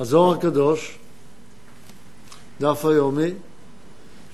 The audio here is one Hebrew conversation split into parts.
הזוהר הקדוש, דף היומי,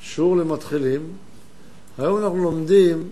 שיעור למתחילים. היום אנחנו לומדים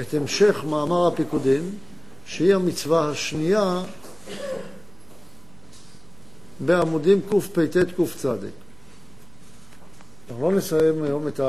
את המשך מאמר הפיקודין, שהיא המצווה השנייה בעמודים קפ"ט קצ. אנחנו לא נסיים היום את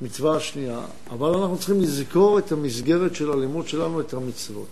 המצווה השנייה, אבל אנחנו צריכים לזכור את המסגרת של הלימוד שלנו, את המצוות.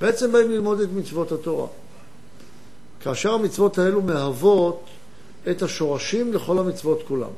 בעצם באים ללמוד את מצוות התורה. כאשר המצוות האלו מהוות את השורשים לכל המצוות כולם.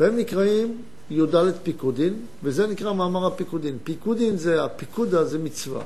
והם נקראים י"ד פיקודין, וזה נקרא מאמר הפיקודין. פיקודין זה, הפיקודה זה מצווה.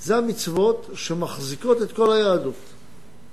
זה המצוות שמחזיקות את כל היהדות.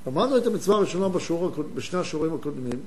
למדנו את המצווה הראשונה בשיעור, בשני השיעורים הקודמים,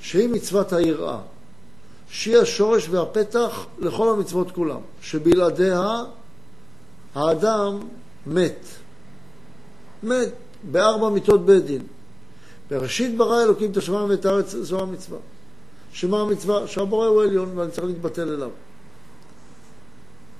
שהיא מצוות היראה, שהיא השורש והפתח לכל המצוות כולם, שבלעדיה האדם מת. מת בארבע מיתות בית דין. בראשית ברא אלוקים את השמיים ואת הארץ, זו המצווה. שמה המצווה? שהבורא הוא עליון ואני צריך להתבטל אליו.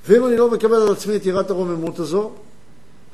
ואם אני לא מקבל על עצמי את יראת הרוממות הזו,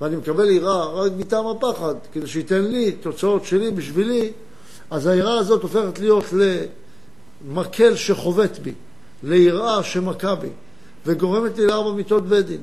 ואני מקבל יראה רק מטעם הפחד, כדי שייתן לי תוצאות שלי בשבילי, אז היראה הזאת הופכת להיות למקל שחובט בי, ליראה שמכה בי, וגורמת לי לארבע מיתות בית דין.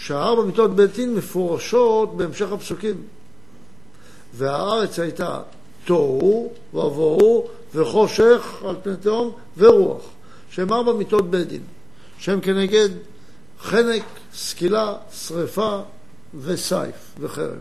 שהארבע מיתות בית דין מפורשות בהמשך הפסוקים. והארץ הייתה תוהו ובוהו וחושך על פני תהום ורוח, שהם ארבע מיתות בית דין, שהם כנגד חנק, סקילה, שרפה וסייף וחרב.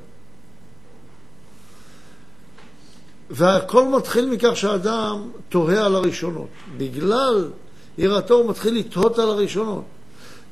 והכל מתחיל מכך שהאדם תוהה על הראשונות. בגלל יראתו הוא מתחיל לתהות על הראשונות.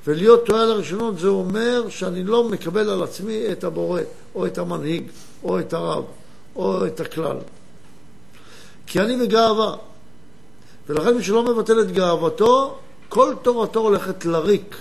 ולהיות טועה על הראשונות זה אומר שאני לא מקבל על עצמי את הבורא, או את המנהיג, או את הרב, או את הכלל. כי אני בגאווה. ולכן מי שלא מבטל את גאוותו, כל תורתו הולכת לריק.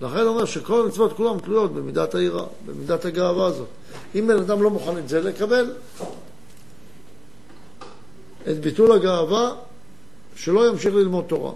לכן אומר שכל המצוות כולן תלויות במידת היראה, במידת הגאווה הזאת. אם בן אדם לא מוכן את זה לקבל, את ביטול הגאווה, שלא ימשיך ללמוד תורה.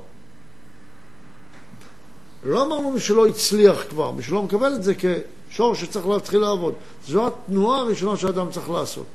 לא אמרנו מי שלא הצליח כבר, מי שלא מקבל את זה כשור שצריך להתחיל לעבוד. זו התנועה הראשונה שאדם צריך לעשות.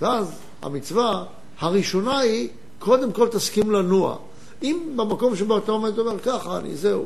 ואז המצווה הראשונה היא, קודם כל תסכים לנוע. אם במקום שבו אתה עומד ואומר ככה, אני זהו,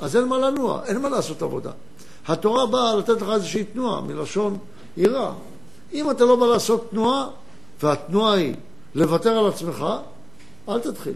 אז אין מה לנוע, אין מה לעשות עבודה. התורה באה לתת לך איזושהי תנועה, מלשון יראה. אם אתה לא בא לעשות תנועה, והתנועה היא לוותר על עצמך, אל תתחיל.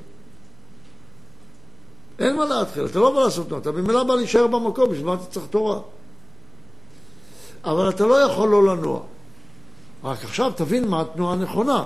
אין מה להתחיל, אתה לא בא לעשות תנועה, אתה ממילא בא להישאר במקום, בשביל מה אתה צריך תורה? אבל אתה לא יכול לא לנוע. רק עכשיו תבין מה התנועה הנכונה.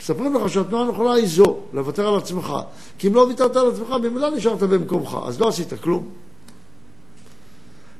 מספרים לך שהתנועה הנכונה היא זו, לוותר על עצמך. כי אם לא ויתרת על עצמך, ממילא נשארת במקומך, אז לא עשית כלום.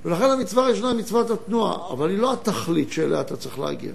ולכן המצווה הראשונה היא מצוות התנועה, אבל היא לא התכלית שאליה אתה צריך להגיע.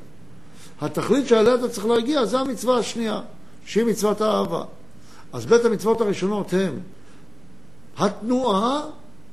התכלית שאליה אתה צריך להגיע זה המצווה השנייה, שהיא מצוות האהבה. אז בית המצוות הראשונות הם התנועה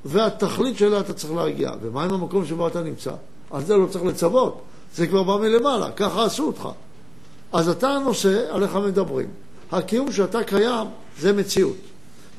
והתכלית שאליה אתה צריך להגיע. ומה עם המקום שבו אתה נמצא? על זה לא צריך לצוות, זה כבר בא מלמעלה, ככה עשו אותך. אז אתה הנושא, עליך מדברים. הקיום שאתה קיים זה מציאות.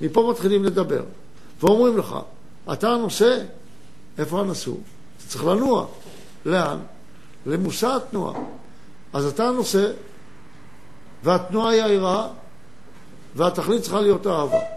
מפה מתחילים לדבר. ואומרים לך, אתה הנושא, איפה הנשוא? אתה צריך לנוע. לאן? למושא התנועה. אז אתה הנושא, והתנועה היא היראה, והתכלית צריכה להיות אהבה.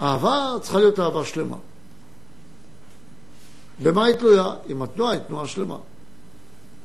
אהבה צריכה להיות אהבה שלמה. במה היא תלויה? אם התנועה היא תנועה שלמה.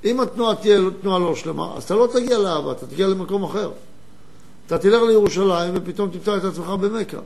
אם התנועה תהיה תנועה לא שלמה, אז אתה לא תגיע לאהבה, אתה תגיע למקום אחר. אתה תלך לירושלים ופתאום תמצא את עצמך במכה,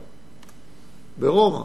ברומא,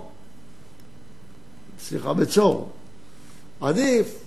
סליחה, בצור. עדיף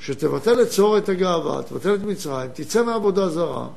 שתבטל את צור את הגאווה, תבטל את מצרים, תצא מעבודה זרה,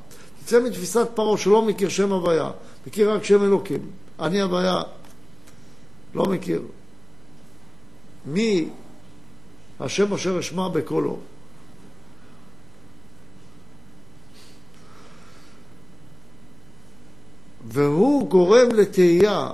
תצא מתפיסת פרעה שלא מכיר שם הוויה, מכיר רק שם אלוקים. אני הבעיה, לא מכיר. מי השם אשר אשמע בקולו? והוא גורם לתהייה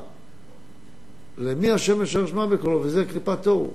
למי השם אשר אשמע בקולו, וזה קליפת תוהו.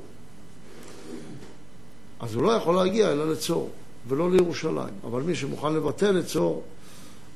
אז הוא לא יכול להגיע אלא לצור, ולא לירושלים. אבל מי שמוכן לבטל את צור,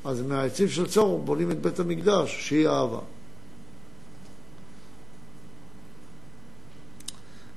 אז מהעצים של צור בונים את בית המקדש, שהיא אהבה.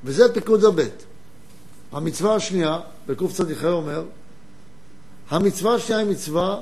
וזה פיקוד הבית. המצווה השנייה, בקצ"ח אומר, המצווה השנייה היא מצווה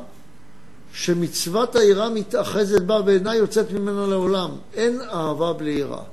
שמצוות היראה מתאחזת בה ואינה יוצאת ממנה לעולם. אין אהבה בלי יראה.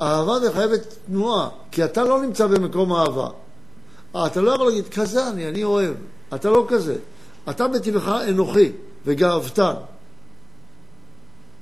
אהבה מחייבת תנועה, כי אתה לא נמצא במקום אהבה. אתה לא יכול להגיד, כזה אני, אני אוהב. אתה לא כזה. אתה בטבעך אנוכי וגאוותן.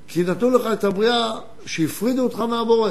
כי נתנו לך את הבריאה שהפרידו אותך מהבורא.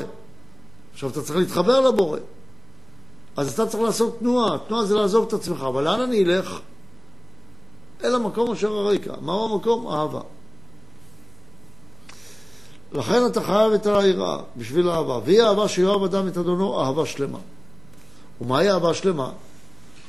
עכשיו אתה צריך להתחבר לבורא. אז אתה צריך לעשות תנועה. תנועה זה לעזוב את עצמך. אבל לאן אני אלך? אל המקום אשר הריקה. מהו המקום? אהבה. לכן אתה חייב את היראה בשביל אהבה. והיא אהבה שיואב אדם את אדונו, אהבה שלמה. ומהי אהבה שלמה?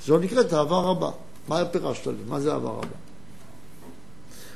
זו נקראת אהבה רבה. מה פירשת לי? מה זה אהבה רבה?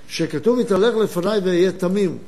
שכתוב יתהלך לפניי ואהיה תמים.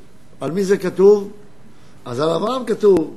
על מי זה כתוב? אז על אברהם כתוב,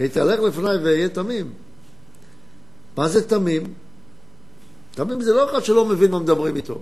התהלך לפניי ואהיה תמים. מה זה תמים? תמים זה לא אחד שלא מבין מה מדברים איתו.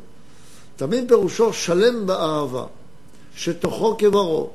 תמים פירושו שלם באהבה, שתוכו כברו,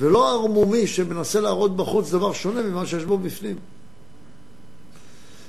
ולא ערמומי שמנסה להראות בחוץ דבר שונה ממה שיש בו בפנים.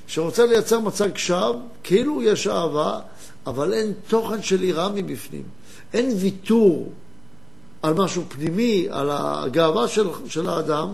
שרוצה לייצר מצג שווא, כאילו יש אהבה, אבל אין תוכן של יראה מבפנים. אין ויתור על משהו פנימי, על הגאווה של, של האדם.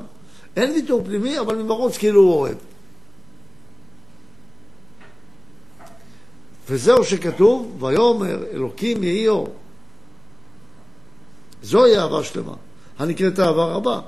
אין ויתור פנימי, אבל מבחוץ כאילו הוא אוהב. וזהו שכתוב, ויאמר אלוקים יהי אור. זוהי אהבה שלמה, הנקראת אהבה רבה.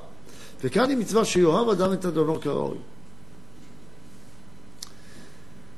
וכאן היא מצווה שיאהב אדם את אדונו כראוי.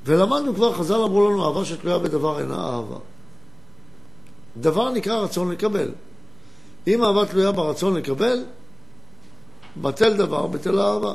ולמדנו כבר, חז"ל אמרו לנו, אהבה שתלויה בדבר אינה אהבה. דבר נקרא רצון לקבל. אם אהבה תלויה ברצון לקבל, בטל דבר, בטל אהבה.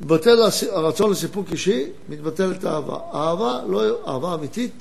בטל הרצון לסיפוק אישי, מתבטלת אהבה. אהבה, לא, אהבה אמיתית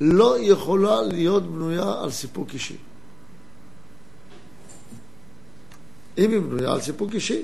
לא יכולה להיות בנויה על סיפוק אישי. אם היא בנויה על סיפוק אישי.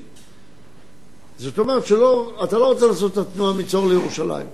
זאת אומרת שאתה לא רוצה לעשות את התנועה מצור לירושלים.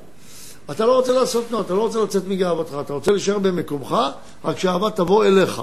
אתה לא רוצה לעשות תנועה, אתה לא רוצה לצאת מגאוותך, אתה רוצה להישאר במקומך, רק שהאהבה תבוא אליך.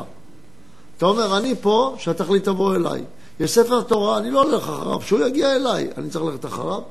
אתה אומר, אני פה, שהתכלית תבוא אליי. יש ספר תורה, אני לא הולך אחריו, שהוא יגיע אליי, אני צריך ללכת אחריו.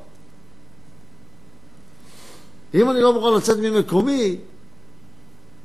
אם אני לא מוכן לצאת ממקומי,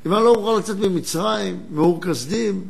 אם אני לא מוכן לצאת ממצרים, מאור כסדים,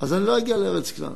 אז אני לא אגיע לארץ כלל.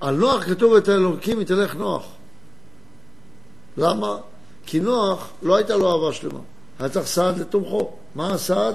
על נוח כתוב את האלוקים יתהלך נוח. למה? כי נוח לא הייתה לו אהבה שלמה. היה צריך סעד לתומכו. מה הסעד?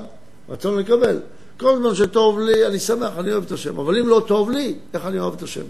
רצון לקבל. כל זמן שטוב לי, אני שמח, אני אוהב את השם. אבל אם לא טוב לי, איך אני אוהב את השם?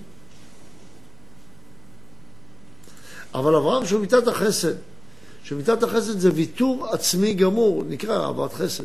אבל אברהם שהוא מיתת החסד, שמיתת החסד זה ויתור עצמי גמור, נקרא אהבת חסד.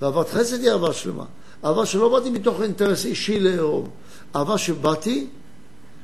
ואהבת חסד היא אהבה שלמה. אהבה שלא באתי מתוך אינטרס אישי לאהוב. אהבה שבאתי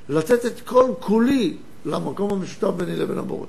לתת את כל כולי למקום המשותף ביני לבין הבורא,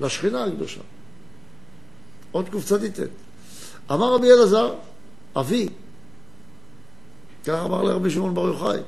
לשכינה הקדושה. עוד קצ"ט. אמר רבי אלעזר, אבי, כך אמר לרבי שמעון בר יוחאי,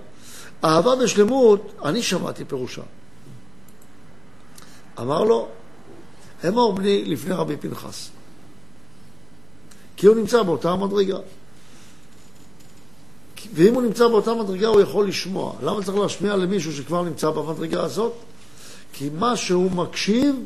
אהבה בשלמות, אני שמעתי פירושה. אמר לו, אמור בני לפני רבי פנחס. כי הוא נמצא באותה המדרגה. ואם הוא נמצא באותה מדרגה הוא יכול לשמוע. למה צריך להשמיע למישהו שכבר נמצא במדרגה הזאת? כי מה שהוא מקשיב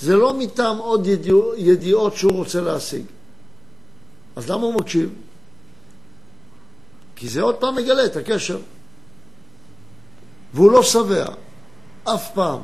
זה לא מטעם עוד ידיע, ידיעות שהוא רוצה להשיג. אז למה הוא מקשיב? כי זה עוד פעם מגלה את הקשר. והוא לא שבע, אף פעם.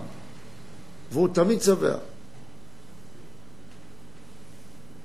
והוא תמיד שבע.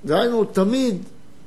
דהיינו, הוא תמיד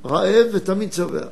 רעב ותמיד שבע.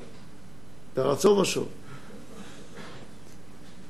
ברצון ושוב.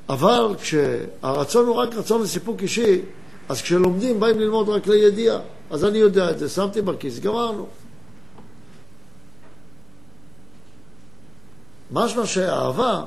אבל כשהרצון הוא רק רצון לסיפוק אישי, אז כשלומדים באים ללמוד רק לידיעה. אז אני יודע את זה, שמתי בכיס, גמרנו. משמע שאהבה,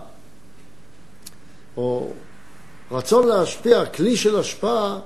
או רצון להשפיע, כלי של השפעה,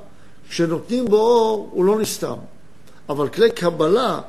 כשנותנים בו אור הוא לא נסתם. אבל כלי קבלה,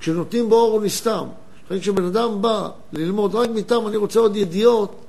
כשנותנים בו אור הוא נסתם. לכן כשבן אדם בא ללמוד רק מטעם, אני רוצה עוד ידיעות,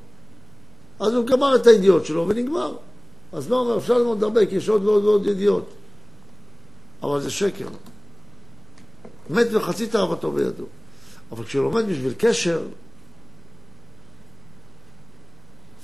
אז הוא גמר את הידיעות שלו ונגמר. אז לא אומר, אפשר ללמוד הרבה, כי יש עוד ועוד ועוד ידיעות. אבל זה שקר. מת וחצי תאוותו בידו. אבל כשלומד בשביל קשר,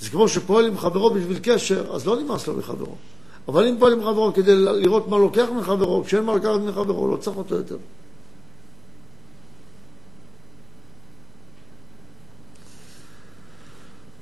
זה כמו שפועל עם חברו בשביל קשר, אז לא נמאס לו מחברו. אבל אם פועל עם חברו כדי לראות מה לוקח מחברו, כשאין מה לקחת מחברו, לא צריך אותו יותר.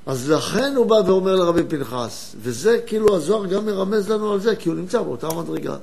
אז לכן הוא בא ואומר לרבי פנחס, וזה כאילו הזוהר גם מרמז לנו על זה, כי הוא נמצא באותה מדרגה.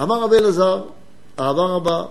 אמר רבי אלעזר, אהבה רבה,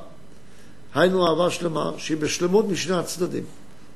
היינו אהבה שלמה, שהיא בשלמות משני הצדדים.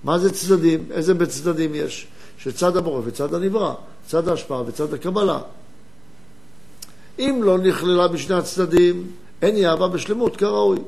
מה זה צדדים? איזה בצדדים יש? שצד הבורא וצד הנברא, צד ההשפעה וצד הקבלה. אם לא נכללה בשני הצדדים, אין היא אהבה בשלמות כראוי.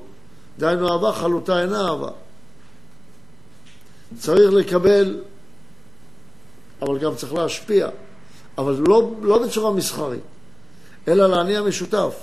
דהיינו, אהבה חלוטה אינה אהבה. צריך לקבל, אבל גם צריך להשפיע, אבל לא, לא בצורה מסחרית, אלא לעני המשותף.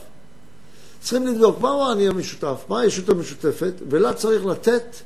צריכים לבדוק מהו העני המשותף, מה הישות המשותפת, ולה צריך לתת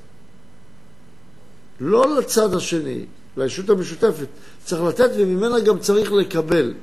לא לצד השני, לישות המשותפת, צריך לתת וממנה גם צריך לקבל.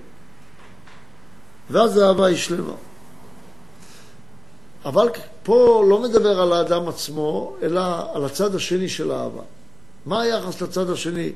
ואז האהבה היא שלמה. אבל פה לא מדבר על האדם עצמו, אלא על הצד השני של האהבה. מה היחס לצד השני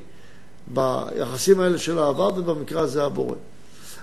ביחסים האלה של האהבה, ובמקרה הזה הבורא?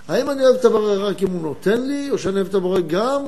האם אני אוהב את הבורא רק אם הוא נותן לי, או שאני אוהב את הבורא גם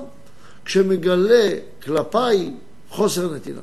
כשמגלה כלפיי חוסר נתינה?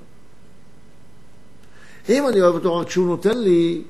אם אני אוהב אותו רק כשהוא נותן לי,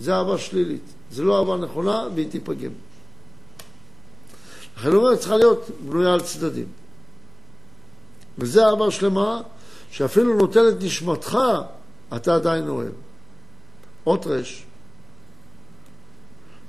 זה אהבה שלילית. זה לא אהבה נכונה והיא תיפגם. לכן הוא אומר, צריכה להיות בנויה על צדדים. וזה אהבה שלמה, שאפילו נותן את נשמתך, אתה עדיין אוהב. אות רש.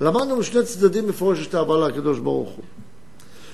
למדנו משני צדדים מפורש את אהבה לקדוש ברוך הוא.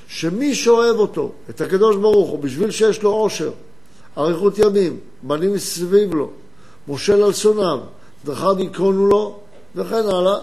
שמי שאוהב אותו, את הקדוש ברוך הוא, בשביל שיש לו עושר, אריכות ימים, בנים מסביב לו, מושל על שונאיו, דרכיו יקרונו לו, וכן הלאה.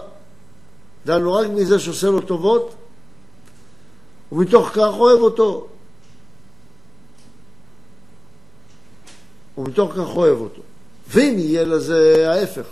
דהיינו רק מזה שעושה לו טובות, ומתוך כך אוהב אותו. ומתוך כך אוהב אותו. ואם יהיה לזה ההפך,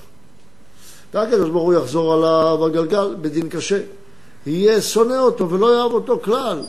והקדוש ברוך הוא יחזור עליו הגלגל בדין קשה. יהיה שונא אותו ולא יאהב אותו כלל.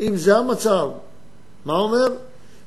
אם זה המצב, מה אומר?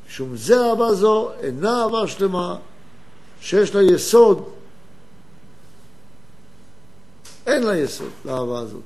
משום זה אהבה זו אינה אהבה שלמה, שיש לה יסוד, אין לה יסוד לאהבה הזאת.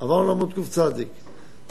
עברנו לעמוד קצ.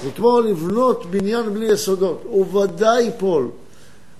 זה כמו לבנות בניין בלי יסודות, הוא ודאי ייפול.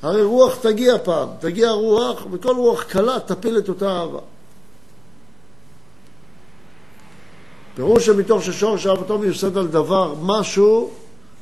הרי רוח תגיע פעם, תגיע רוח, וכל רוח קלה תפיל את אותה אהבה. פירוש שמתוך ששורש אהבתו מיוסד על דבר, משהו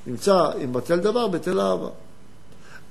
נמצא, אם בטל דבר, בטל אהבה.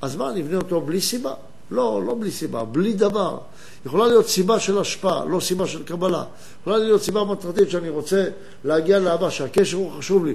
אז מה, נבנה אותו בלי סיבה? לא, לא בלי סיבה, בלי דבר. יכולה להיות סיבה של השפעה, לא סיבה של קבלה. יכולה להיות סיבה מטרתית שאני רוצה להגיע לאהבה, שהקשר הוא חשוב לי.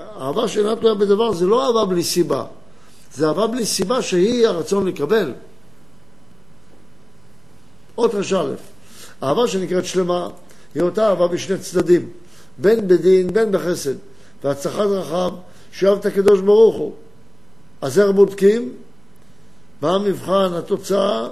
אהבה שאינה תלויה בדבר זה לא אהבה בלי סיבה. זה אהבה בלי סיבה שהיא הרצון לקבל. עוד רש"א, אהבה שנקראת שלמה, היא אותה אהבה בשני צדדים, בין בדין, בין בחסד, והצלחת רחב, שאוהב את הקדוש ברוך הוא. אז איך בודקים? מה המבחן, התוצאה?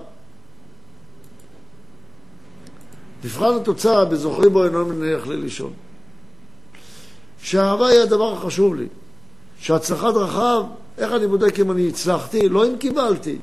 מבחן התוצאה, בזוכרי בו אינו מניח לי לישון. שהאהבה היא הדבר החשוב לי. שהצלחת רחב, איך אני בודק אם אני הצלחתי? לא אם קיבלתי,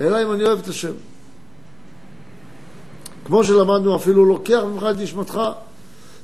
אלא אם אני אוהב את השם. כמו שלמדנו, אפילו לוקח ממך את נשמתך,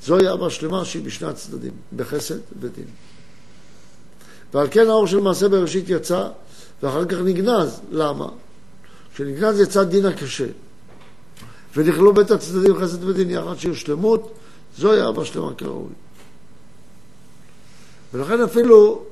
זוהי אהבה שלמה שהיא בשני הצדדים, בחסד ובדין. ועל כן האור של מעשה בראשית יצא, ואחר כך נגנז. למה? כשנגנז יצא דין הקשה. ונכלו בית הצדדים חסד ודין יחד שיהיו שלמות, זוהי אהבה שלמה כראוי. ולכן אפילו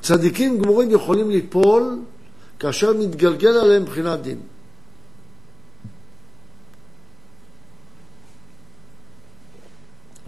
צדיקים גמורים יכולים ליפול כאשר מתגלגל עליהם מבחינת דין.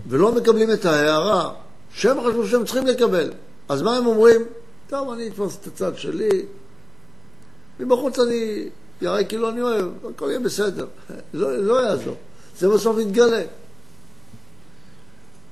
ולא מקבלים את ההערה שהם חשבו שהם צריכים לקבל. אז מה הם אומרים? טוב, אני אתפוס את הצד שלי, מבחוץ אני יראה כאילו אני אוהב, הכל יהיה בסדר. לא, לא יעזור. זה בסוף יתגלה.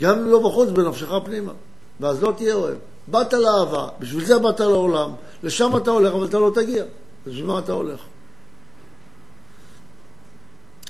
גם אם לא בחוץ, בנפשך פנימה. ואז לא תהיה אוהב. באת לאהבה, בשביל זה באת לעולם, לשם אתה הולך, אבל אתה לא תגיע. בשביל מה אתה הולך?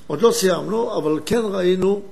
עוד לא סיימנו, אבל כן ראינו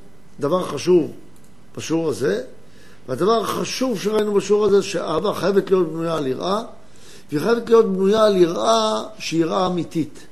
דבר חשוב בשיעור הזה, והדבר החשוב שראינו בשיעור הזה, שאהבה חייבת להיות בנויה על יראה, והיא חייבת להיות בנויה על יראה שהיא יראה אמיתית.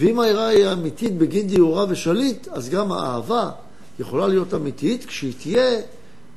ואם היראה היא אמיתית בגין דיורה ושליט, אז גם האהבה יכולה להיות אמיתית כשהיא תהיה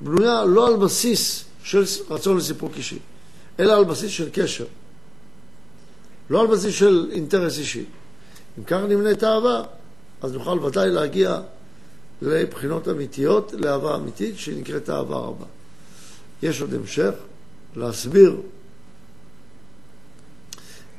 בנויה לא על בסיס של רצון לסיפוק אישי, אלא על בסיס של קשר. לא על בסיס של אינטרס אישי. אם כך את האהבה, אז נוכל ודאי להגיע לבחינות אמיתיות, לאהבה אמיתית, שנקראת אהבה רבה. יש עוד המשך להסביר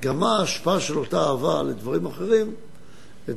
גם מה ההשפעה של אותה אהבה לדברים אחרים, את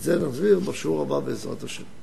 זה נסביר בשיעור הבא בעזרת השם.